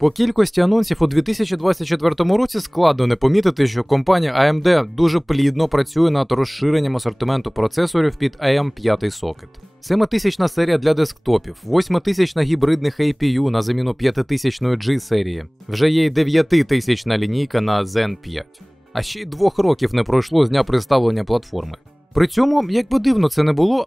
По кількості анонсів у 2024 році складно не помітити, що компанія AMD дуже плідно працює над розширенням асортименту процесорів під AM5 сокет. 7000 серія для десктопів, 8000 гібридних APU на заміну 5000 G серії. Вже є й 9000 лінійка на Zen 5. А ще й двох років не пройшло з дня представлення платформи. При цьому, як би дивно це не було,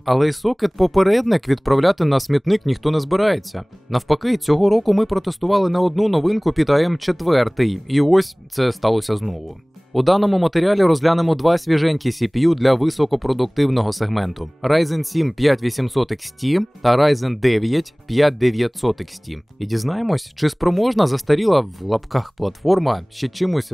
але й сокет попередник відправляти на смітник ніхто не збирається. Навпаки, цього року ми протестували не одну новинку під am 4 і ось це сталося знову. У даному матеріалі розглянемо два свіженькі CPU для високопродуктивного сегменту: Ryzen 7 5800 XT та Ryzen 9 5900 XT. І дізнаємось, чи спроможна застаріла в лапках платформа ще чимось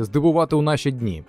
здивувати у наші дні.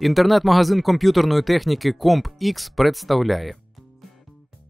Інтернет-магазин комп'ютерної техніки CompX представляє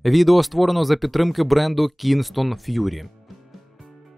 відео створено за підтримки бренду Kingston Fury.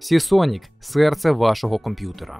Seasonic – серце вашого комп'ютера.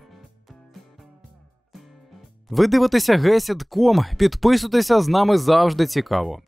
Ви дивитеся Gesit.com, підписуйтеся з нами завжди цікаво.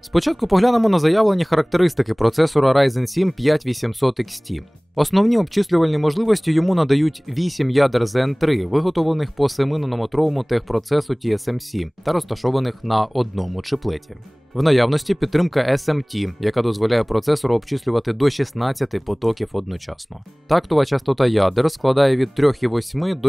Спочатку поглянемо на заявлені характеристики процесора Ryzen 7 5800 XT. Основні обчислювальні можливості йому надають 8 ядер Zen 3, виготовлених по 7-нанометровому техпроцесу TSMC та розташованих на одному чиплеті. В наявності підтримка SMT, яка дозволяє процесору обчислювати до 16 потоків одночасно. Тактова частота ядер складає від 3,8 до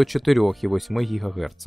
4,8 ГГц.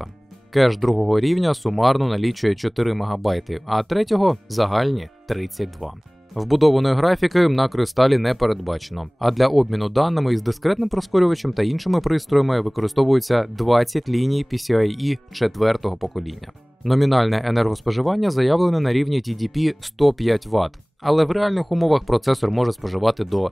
Кеш другого рівня сумарно налічує 4 МБ, а третього загальні 32. Вбудованої графіки на кристалі не передбачено, а для обміну даними із дискретним прискорювачем та іншими пристроями використовується 20 ліній PCIe четвертого покоління. Номінальне енергоспоживання заявлене на рівні TDP 105 Вт, але в реальних умовах процесор може споживати до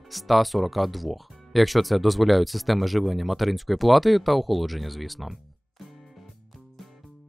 142, якщо це дозволяють системи живлення материнської плати та охолодження, звісно.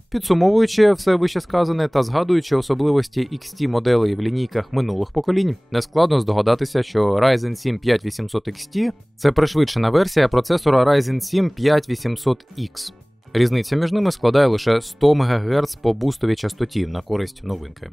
Підсумовуючи все вище сказане та згадуючи особливості XT моделей в лінійках минулих поколінь, нескладно здогадатися, що Ryzen 7 5800 XT це пришвидшена версія процесора Ryzen 7 5800X. Різниця між ними складає лише 100 МГц по бустовій частоті на користь новинки.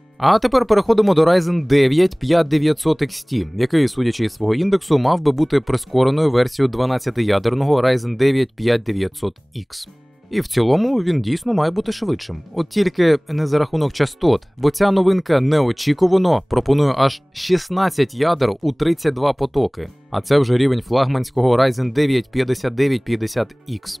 А тепер переходимо до Ryzen 9 5900 XT, який, судячи із свого індексу, мав би бути прискореною версією 12-ядерного Ryzen 9 5900X. І в цілому він дійсно має бути швидшим. От тільки не за рахунок частот, бо ця новинка неочікувано пропонує аж 16 ядер у 32 потоки, а це вже рівень флагманського Ryzen 9 5950X.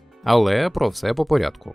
Але про все по порядку.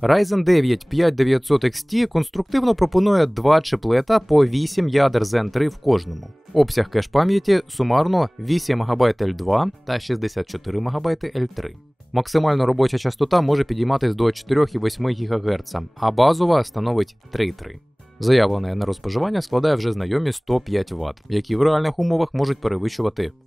Ryzen 9 5900 XT конструктивно пропонує два чиплета по 8 ядер Zen 3 в кожному. Обсяг кеш пам'яті сумарно 8 МБ L2 та 64 МБ L3. Максимальна робоча частота може підійматись до 4,8 ГГц, а базова становить 3,3. Заявлене енергоспоживання складає вже знайомі 105 Вт, які в реальних умовах можуть перевищувати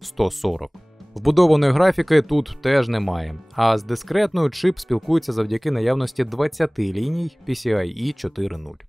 140. Вбудованої графіки тут теж немає, а з дискретною чип спілкується завдяки наявності 20 ліній PCIe 4.0.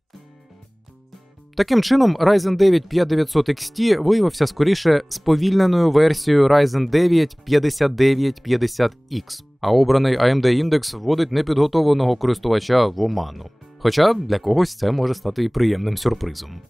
Таким чином, Ryzen 9 5900 XT виявився скоріше сповільненою версією Ryzen 9 5950X, а обраний AMD індекс вводить непідготовленого користувача в оману. Хоча для когось це може стати і приємним сюрпризом.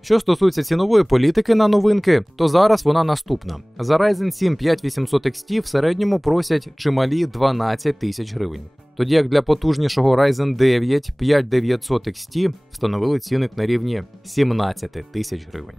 Що стосується цінової політики на новинки, то зараз вона наступна. За Ryzen 7 5800 XT в середньому просять чималі 12 тисяч гривень. Тоді як для потужнішого Ryzen 9 5900 XT встановили цінник на рівні 17 тисяч гривень.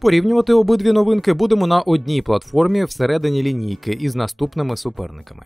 Порівнювати обидві новинки будемо на одній платформі всередині лінійки із наступними суперниками.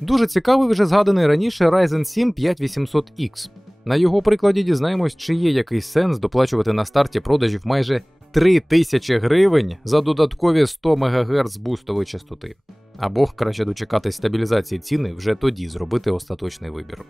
Дуже цікавий вже згаданий раніше Ryzen 7 5800X. На його прикладі дізнаємось, чи є якийсь сенс доплачувати на старті продажів майже 3000 гривень за додаткові 100 МГц бустової частоти. Або краще дочекатись стабілізації ціни вже тоді зробити остаточний вибір.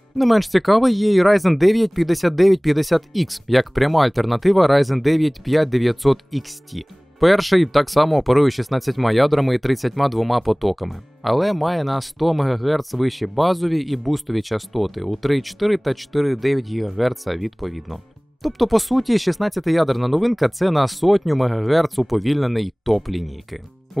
Не менш цікавий є і Ryzen 9 5950X як пряма альтернатива Ryzen 9 5900 XT. Перший так само оперує 16 ядрами і 32 потоками, але має на 100 МГц вищі базові і бустові частоти у 3,4 та 4,9 ГГц відповідно. Тобто, по суті, 16-ядерна новинка це на сотню МГц уповільнений топ лінійки. У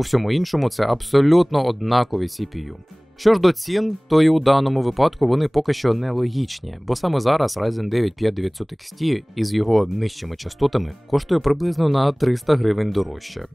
всьому іншому це абсолютно однакові CPU. Що ж до цін, то і у даному випадку вони поки що не логічні, бо саме зараз Ryzen 9 5900 XT із його нижчими частотами коштує приблизно на 300 гривень дорожче.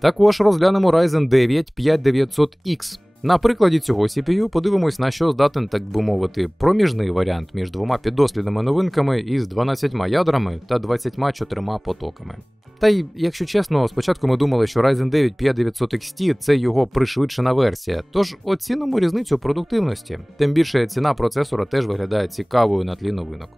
Також розглянемо Ryzen 9 5900X. На прикладі цього CPU подивимось, на що здатен, так би мовити, проміжний варіант між двома піддослідними новинками із 12 ядрами та 24 потоками. Та й, якщо чесно, спочатку ми думали, що Ryzen 9 5900 XT це його пришвидшена версія, тож оцінимо різницю продуктивності. Тим більше ціна процесора теж виглядає цікавою на тлі новинок.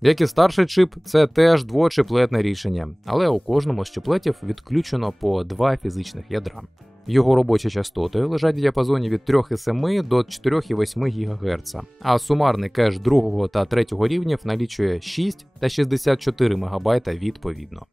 Як і старший чип, це теж двочиплетне рішення, але у кожному з чиплетів відключено по два фізичних ядра. Його робочі частоти лежать в діапазоні від 3,7 до 4,8 ГГц, а сумарний кеш другого та третього рівнів налічує 6 та 64 МБ відповідно.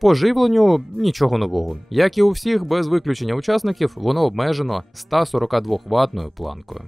По живленню нічого нового. Як і у всіх, без виключення учасників, воно обмежено 142 ватною планкою.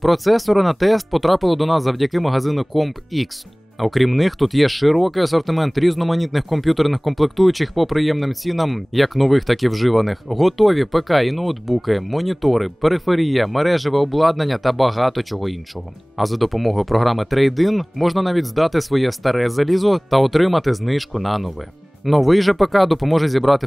Процесори на тест потрапили до нас завдяки магазину CompX. Окрім них, тут є широкий асортимент різноманітних комп'ютерних комплектуючих по приємним цінам, як нових, так і вживаних, готові ПК і ноутбуки, монітори, периферія, мережеве обладнання та багато чого іншого. А за допомогою програми Trade-in можна навіть здати своє старе залізо та отримати знижку на нове. Новий же ПК допоможе зібрати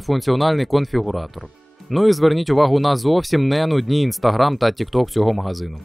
функціональний конфігуратор. Ну і зверніть увагу на зовсім не нудні інстаграм та тікток цього магазину.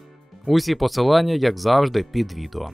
Усі посилання, як завжди, під відео.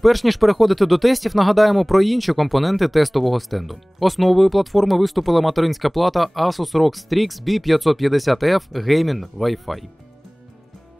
Перш ніж переходити до тестів, нагадаємо про інші компоненти тестового стенду. Основою платформи виступила материнська плата Asus ROG Strix B550F Gaming Wi-Fi.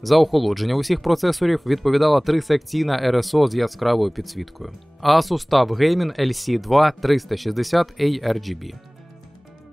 За охолодження усіх процесорів відповідала трисекційна RSO з яскравою підсвіткою. Asus TUF Gaming LC2 360A RGB.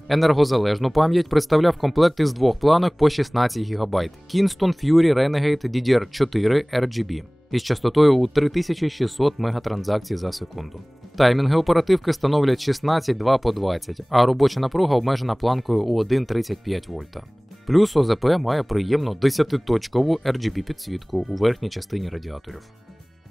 Енергозалежну пам'ять представляв комплект із двох планок по 16 ГБ Kingston Fury Renegade DDR4 RGB із частотою у 3600 мегатранзакцій за секунду. Таймінги оперативки становлять 16 2 по 20, а робоча напруга обмежена планкою у 1,35 вольта. Плюс ОЗП має приємну 10-точкову RGB підсвітку у верхній частині радіаторів.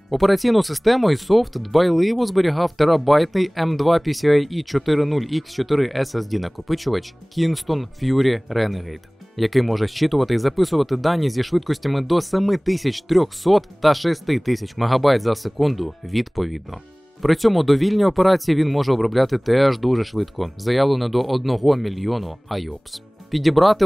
Операційну систему і софт дбайливо зберігав терабайтний M2 PCIe 40X4 SSD накопичувач Kingston Fury Renegade який може щитувати і записувати дані зі швидкостями до 7300 та 6000 МБ за секунду відповідно. При цьому довільні операції він може обробляти теж дуже швидко, заявлено до 1 мільйону IOPS. Підібрати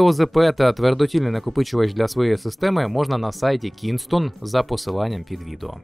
ОЗП та твердотільний накопичувач для своєї системи можна на сайті Kingston за посиланням під відео.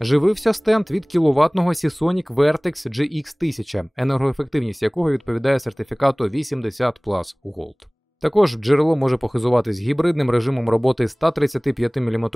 Живився стенд від кіловатного Seasonic Vertex GX1000, енергоефективність якого відповідає сертифікату 80 Plus Gold. Також джерело може похизуватись гібридним режимом роботи 135 мм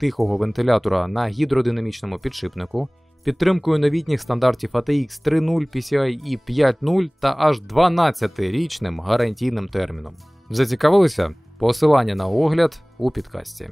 тихого вентилятора на гідродинамічному підшипнику, підтримкою новітніх стандартів ATX 3.0, PCIe 5.0 та аж 12-річним гарантійним терміном. Зацікавилися? Посилання на огляд у підкасті.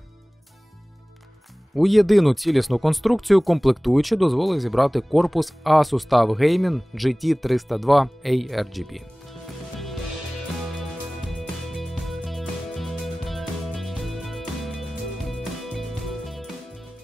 У єдину цілісну конструкцію комплектуючі дозволив зібрати корпус Asus TUF Gaming GT302 ARGB.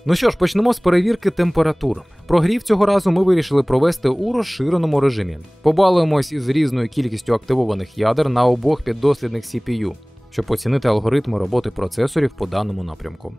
Ну що ж, почнемо з перевірки температур. Прогрів цього разу ми вирішили провести у розширеному режимі. Побалуємось із різною кількістю активованих ядер на обох піддослідних CPU, щоб оцінити алгоритми роботи процесорів по даному напрямку.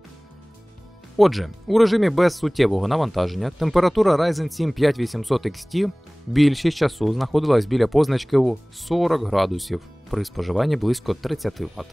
Отже, у режимі без суттєвого навантаження температура Ryzen 7 5800 XT більшість часу знаходилась біля позначки у 40 градусів при споживанні близько 30 Вт.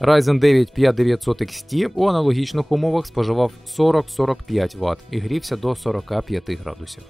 Ryzen 9 5900 XT у аналогічних умовах споживав 40-45 Вт і грівся до 45 градусів.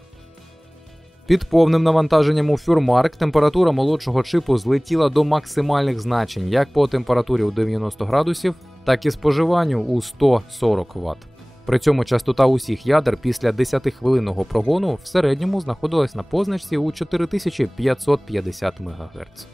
Під повним навантаженням у Фюрмарк температура молодшого чипу злетіла до максимальних значень як по температурі у 90 градусів, так і споживанню у 140 Вт. При цьому частота усіх ядер після 10-хвилинного прогону в середньому знаходилась на позначці у 4550 МГц.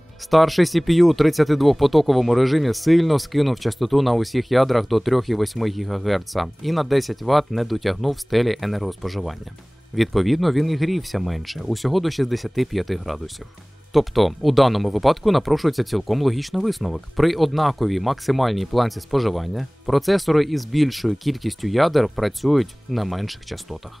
Старший CPU у 32-потоковому режимі сильно скинув частоту на усіх ядрах до 3,8 ГГц і на 10 Вт не дотягнув стелі енергоспоживання. Відповідно, він і грівся менше, усього до 65 градусів. Тобто у даному випадку напрошується цілком логічний висновок. При однаковій максимальній планці споживання процесори із більшою кількістю ядер працюють на менших частотах.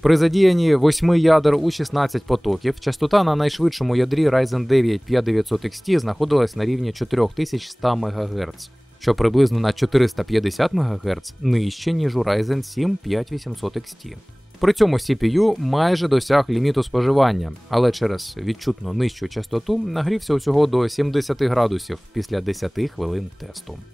При задіянні 8 ядер у 16 потоків частота на найшвидшому ядрі Ryzen 9 5900 XT знаходилась на рівні 4100 МГц, що приблизно на 450 МГц нижче, ніж у Ryzen 7 5800 XT. При цьому CPU майже досяг ліміту споживання, але через відчутно нижчу частоту нагрівся усього до 70 градусів після 10 хвилин тесту.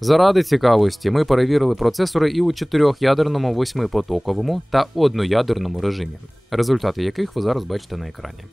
Заради цікавості ми перевірили процесори і у чотирьохядерному восьмипотоковому та одноядерному режимі, результати яких ви зараз бачите на екрані.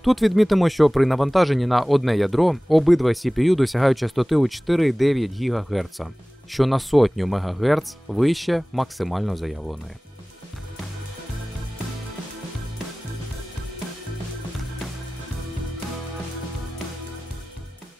Тут відмітимо, що при навантаженні на одне ядро обидва CPU досягають частоти у 4,9 ГГц, що на сотню МГц вище максимально заявленої.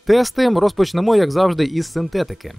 Тести розпочнемо, як завжди, із синтетики.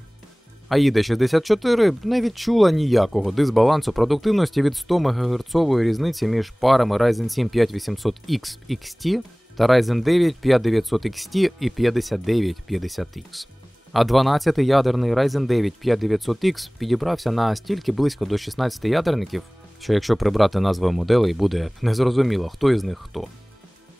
AIDA 64 не відчула ніякого дисбалансу продуктивності від 100 МГц різниці між парами Ryzen 7 5800X XT та Ryzen 9 5900 XT і 5950X. А 12-ядерний Ryzen 9 5900X підібрався на стільки близько до 16 ядерників, що якщо прибрати назви моделей, буде незрозуміло, хто із них хто.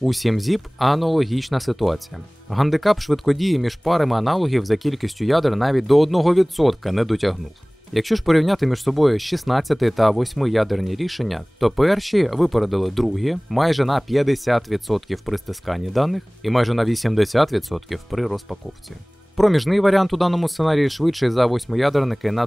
У 7-ZIP аналогічна ситуація. Гандикап швидкодії між парами аналогів за кількістю ядер навіть до 1% не дотягнув. Якщо ж порівняти між собою 16 та 8 ядерні рішення, то перші випередили другі майже на 50% при стисканні даних і майже на 80% при розпаковці. Проміжний варіант у даному сценарії швидший за 8-ядерники на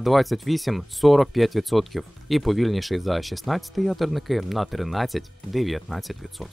28-45% і повільніший за 16-ядерники на 13-19%.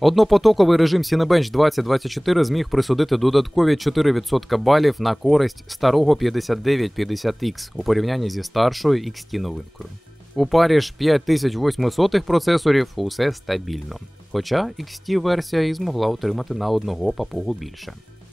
Однопотоковий режим Cinebench 2024 зміг присудити додаткові 4% балів на користь старого 5950X у порівнянні зі старшою XT новинкою. У парі ж 5800 процесорів усе стабільно, хоча XT-версія і змогла отримати на одного папугу більше.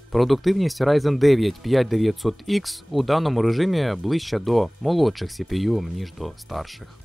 Продуктивність Ryzen 9 5900X у даному режимі ближче до молодших CPU, ніж до старших.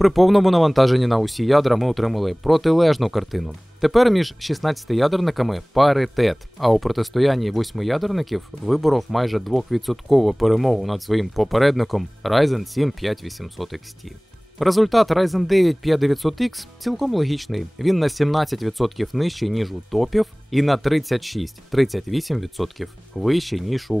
При повному навантаженні на усі ядра ми отримали протилежну картину. Тепер між 16-ядерниками паритет, а у протистоянні 8-ядерників виборов майже 2% перемогу над своїм попередником Ryzen 7 5800 XT. Результат Ryzen 9 5900X цілком логічний. Він на 17% нижчий, ніж у топів, і на 36-38% вищий, ніж у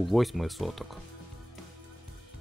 8 соток.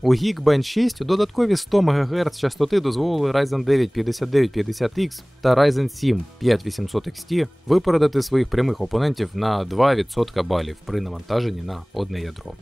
У Geekbench 6 додаткові 100 МГц частоти дозволили Ryzen 9 5950X та Ryzen 7 5800 XT випередити своїх прямих опонентів на 2% балів при навантаженні на одне ядро.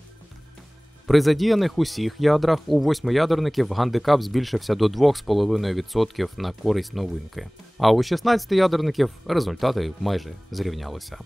При задіяних усіх ядрах у восьмиядерників гандикап збільшився до 2,5% на користь новинки, а у 16 ядерників результати майже зрівнялися.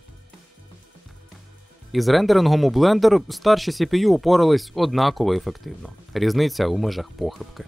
Із рендерингом у Blender старші CPU упорались однаково ефективно, різниця у межах похибки.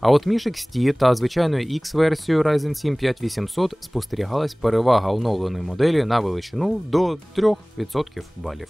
А от між XT та звичайною X-версією Ryzen 7 5800 спостерігалась перевага оновленої моделі на величину до 3% балів.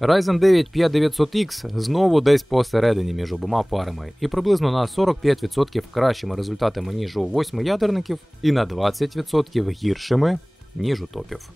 Ryzen 9 5900X знову десь посередині між обома парами і приблизно на 45% кращими результатами, ніж у 8 ядерників, і на 20% гіршими, ніж у топів.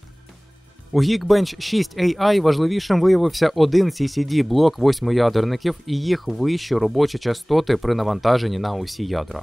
У Geekbench 6 AI важливішим виявився один CCD блок восьмиядерників і їх вищі робочі частоти при навантаженні на усі ядра.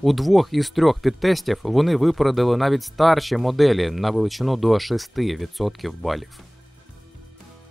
У двох із трьох підтестів вони випередили навіть старші моделі на величину до 6% балів.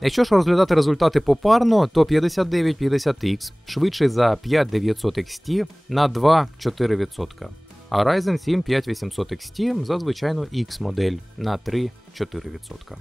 Якщо ж розглядати результати попарно, то 5950X швидший за 5900 XT на 2-4%, а Ryzen 7 5800 XT за звичайну X модель на 3-4%.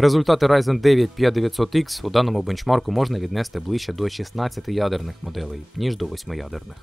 Результати Ryzen 9 5900X у даному бенчмарку можна віднести ближче до 16 ядерних моделей, ніж до 8 ядерних.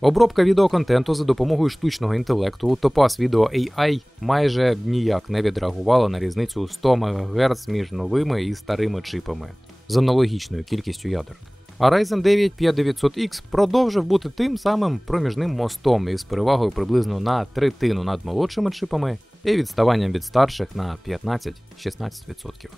Обробка відеоконтенту за допомогою штучного інтелекту у Topaz Video AI майже ніяк не відреагувала на різницю 100 МГц між новими і старими чипами з аналогічною кількістю ядер. А Ryzen 9 5900X продовжив бути тим самим проміжним мостом із перевагою приблизно на третину над молодшими чипами і відставанням від старших на 15-16%.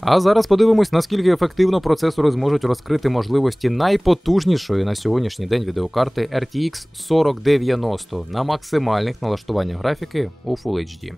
А зараз подивимось, наскільки ефективно процесори зможуть розкрити можливості найпотужнішої на сьогоднішній день відеокарти RTX 4090 на максимальних налаштуваннях графіки у Full HD.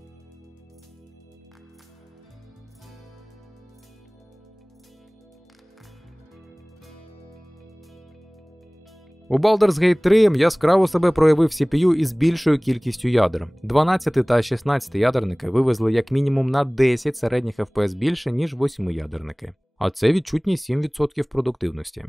У Baldur's Gate 3 яскраво себе проявив CPU із більшою кількістю ядер. 12 та 16 ядерники вивезли як мінімум на 10 середніх FPS більше, ніж 8 ядерники. А це відчутні 7% продуктивності.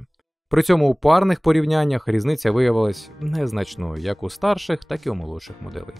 При цьому у парних порівняннях різниця виявилась незначною як у старших, так і у молодших моделей.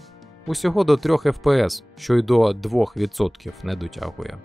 Усього до 3 FPS, що й до 2% не дотягує.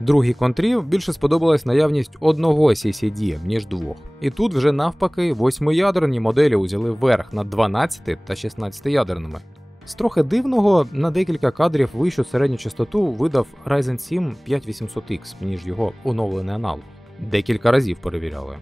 Другій контрі більше сподобалась наявність одного CCD, ніж двох. І тут вже навпаки восьмиядерні моделі узяли верх над 12 та 16 ядерними. З трохи дивного на декілька кадрів вищу середню частоту видав Ryzen 7 5800X, ніж його оновлений аналог. Декілька разів перевіряли.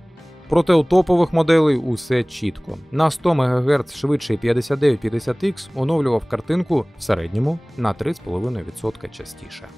Проте у топових моделей усе чітко. На 100 МГц швидший 5950X оновлював картинку в середньому на 3,5% частіше.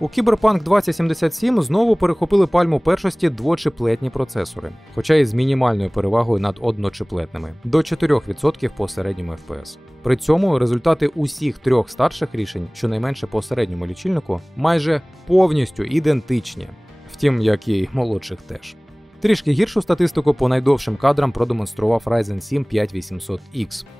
У Cyberpunk 2077 знову перехопили пальму першості двочиплетні процесори, хоча і з мінімальною перевагою над одночиплетними до 4% по середньому FPS. При цьому результати усіх трьох старших рішень, щонайменше по середньому лічильнику, майже повністю ідентичні, втім, як і молодших теж. Трішки гіршу статистику по найдовшим кадрам продемонстрував Ryzen 7 5800X,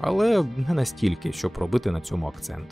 але не настільки, щоб робити на цьому акцент.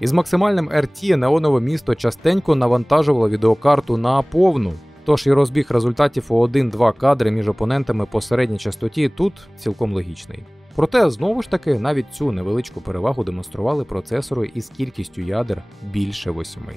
Із максимальним RT неонове місто частенько навантажувало відеокарту на повну, тож і розбіг результатів у 1-2 кадри між опонентами по середній частоті тут цілком логічний. Проте, знову ж таки, навіть цю невеличку перевагу демонстрували процесори із кількістю ядер більше восьми.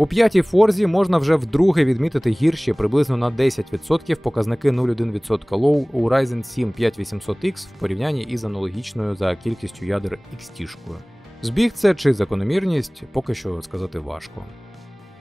У п'ятій форзі можна вже вдруге відмітити гірші приблизно на 10% показники 0,1% лоу у Ryzen 7 5800X в порівнянні із аналогічною за кількістю ядер XT-шкою. Збіг це чи закономірність, поки що сказати важко.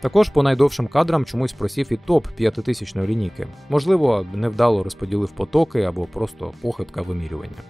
Також по найдовшим кадрам чомусь просів і топ 5000 лінійки. Можливо, невдало розподілив потоки або просто похибка вимірювання.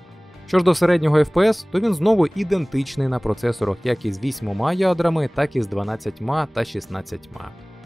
Що ж до середнього FPS, то він знову ідентичний на процесорах як із 8 ядрами, так і з 12 та 16.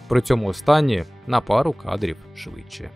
При цьому останні на пару кадрів швидше.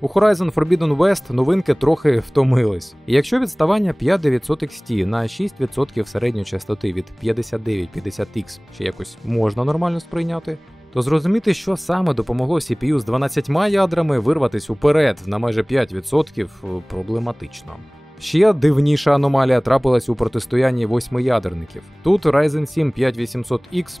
У Horizon Forbidden West новинки трохи втомились. І якщо відставання 5900 XT на 6% середньої частоти від 5950X ще якось можна нормально сприйняти, то зрозуміти, що саме допомогло CPU з 12 ядрами вирватись уперед на майже 5% проблематично. Ще дивніша аномалія трапилась у протистоянні восьмиядерників. Тут Ryzen 7 5800X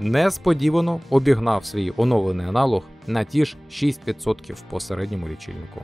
несподівано обігнав свій оновлений аналог на ті ж 6% по середньому лічильнику.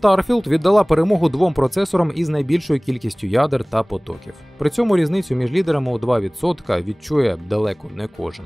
Starfield віддала перемогу двом процесорам із найбільшою кількістю ядер та потоків. При цьому різницю між лідерами у 2% відчує далеко не кожен.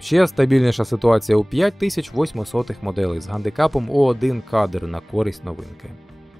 Ще стабільніша ситуація у 5800 моделей з гандикапом у один кадр на користь новинки.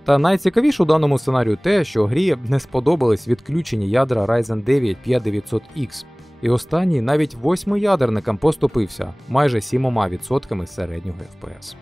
Та найцікавіше у даному сценарію те, що грі не сподобались відключені ядра Ryzen 9 5900X, і останній навіть восьмиядерникам поступився майже 7% середнього FPS.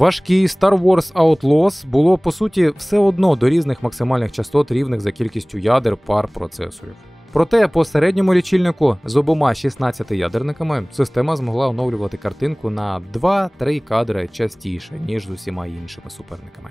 Важкий Star Wars Outlaws було по суті все одно до різних максимальних частот рівних за кількістю ядер пар процесорів. Проте по середньому лічильнику з обома 16 ядерниками система змогла оновлювати картинку на 2-3 кадри частіше, ніж з усіма іншими суперниками.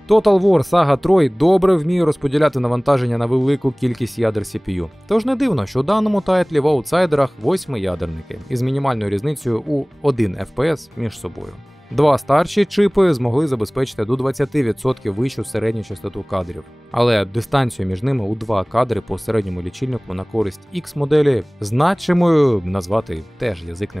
Total War Saga Troy добре вміє розподіляти навантаження на велику кількість ядер CPU. Тож не дивно, що у даному тайтлі в аутсайдерах 8 ядерники із мінімальною різницею у 1 FPS між собою. Два старші чипи змогли забезпечити до 20% вищу середню частоту кадрів, але дистанцію між ними у 2 кадри по середньому лічильнику на користь X моделі значимою назвати теж язик не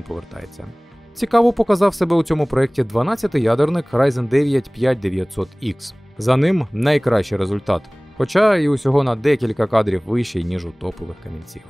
повертається. Цікаво показав себе у цьому проєкті 12-й ядерник Ryzen 9 5900X. За ним найкращий результат, хоча і усього на декілька кадрів вищий, ніж у топових камінців.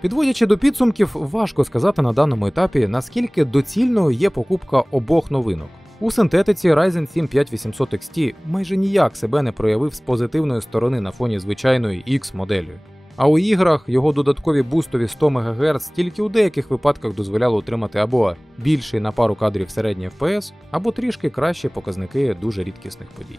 Підводячи до підсумків, важко сказати на даному етапі, наскільки доцільною є покупка обох новинок. У синтетиці Ryzen 7 5800 XT майже ніяк себе не проявив з позитивної сторони на фоні звичайної X моделі. А у іграх його додаткові бустові 100 МГц тільки у деяких випадках дозволяло отримати або більший на пару кадрів середній FPS, або трішки кращі показники дуже рідкісних подій.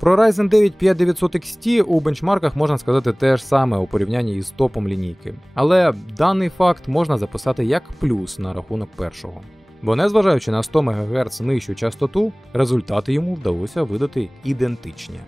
Про Ryzen 9 5900 XT у бенчмарках можна сказати те ж саме у порівнянні із топом лінійки, але даний факт можна записати як плюс на рахунок першого. Бо незважаючи на 100 МГц нижчу частоту, результати йому вдалося видати ідентичні.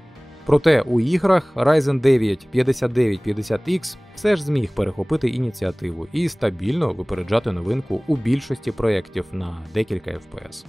Проте у іграх Ryzen 9 5950X все ж зміг перехопити ініціативу і стабільно випереджати новинку у більшості проєктів на декілька FPS.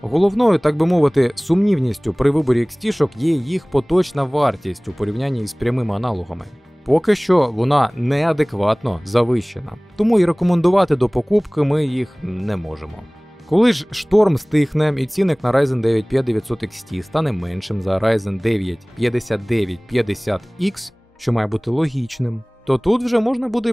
Головною, так би мовити, сумнівністю при виборі XT-шок є їх поточна вартість у порівнянні з прямими аналогами. Поки що вона неадекватно завищена, тому і рекомендувати до покупки ми їх не можемо. Коли ж шторм стихне і цінник на Ryzen 9 5900 XT стане меншим за Ryzen 9 5950X, що має бути логічним, то тут вже можна буде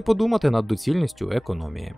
подумати над доцільністю економії.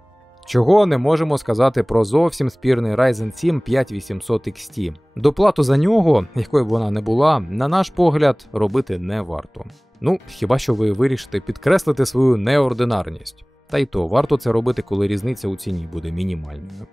Чого не можемо сказати про зовсім спірний Ryzen 7 5800 XT. Доплату за нього, якою б вона не була, на наш погляд, робити не варто. Ну, хіба що ви вирішите підкреслити свою неординарність. Та й то варто це робити, коли різниця у ціні буде мінімальною.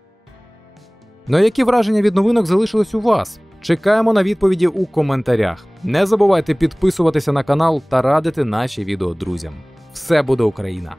Ну а які враження від новинок залишились у вас? Чекаємо на відповіді у коментарях. Не забувайте підписуватися на канал та радити наші відео друзям. Все буде Україна!